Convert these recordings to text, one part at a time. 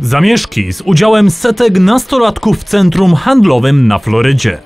Zamieszki z udziałem setek nastolatków w centrum handlowym na Florydzie.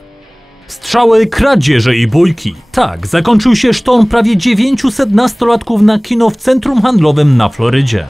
Strzały, kradzieże i bójki. Tak, zakończył się sztorm prawie 900 nastolatków na kino w centrum handlowym na Florydzie.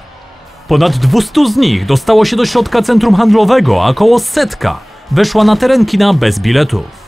Ponad 200 z nich dostało się do środka centrum handlowego, a około setka weszła na teren kina bez biletów.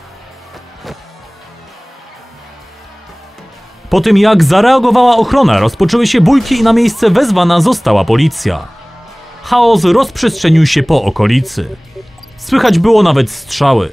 Po tym jak zareagowała ochrona, rozpoczęły się bójki i na miejsce wezwana została policja. Chaos rozprzestrzenił się po okolicy. Słychać było nawet strzały.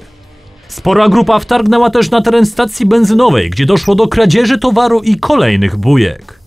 Spora grupa wtargnęła też na teren stacji benzynowej, gdzie doszło do kradzieży towaru i kolejnych bujek.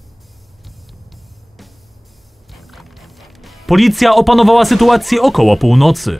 Policja opanowała sytuację około północy.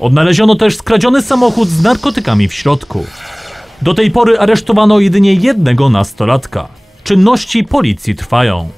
Odnaleziono też skradziony samochód z narkotykami w środku. Do tej pory aresztowano jedynie jednego nastolatka. Czynności policji trwają.